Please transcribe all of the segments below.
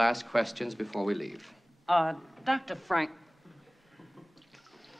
last questions before we leave? Uh, Dr. Frank.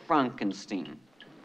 Frankenstein.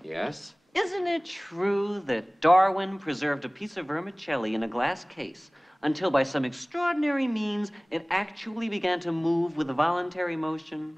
Yes? Isn't it true that Darwin preserved a piece of vermicelli in a glass case until, by some extraordinary means, it actually began to move with a voluntary motion?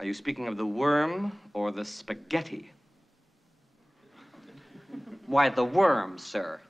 Are you speaking of the worm or the spaghetti? Why, the worm, sir.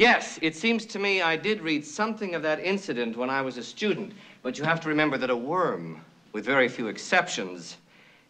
Yes, it seems to me I did read something of that incident when I was a student. But you have to remember that a worm, with very few exceptions,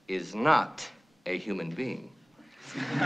is not a human being.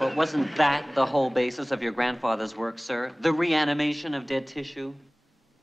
But wasn't that the whole basis of your grandfather's work, sir? The reanimation of dead tissue?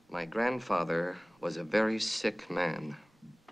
My grandfather was a very sick man.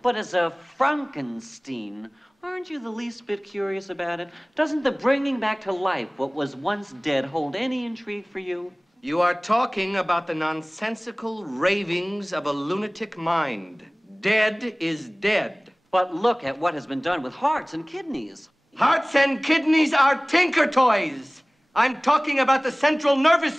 But as a Frankenstein, aren't you the least bit curious about it? Doesn't the bringing back to life what was once dead hold any intrigue for you? You are talking about the nonsensical ravings of a lunatic mind. Dead is dead. But look at what has been done with hearts and kidneys. Hearts and kidneys are tinker toys. I'm talking about the central nervous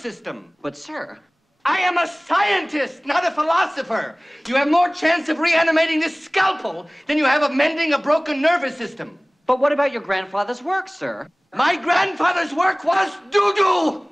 system. But, sir, I am a scientist, not a philosopher. You have more chance of reanimating this scalpel than you have of mending a broken nervous system. but what about your grandfather's work, sir? My grandfather's work was doo-doo.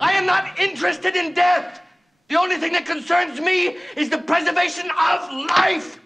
I am not interested in death. The only thing that concerns me is the preservation of life.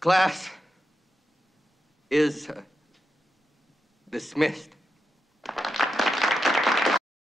Class is dismissed.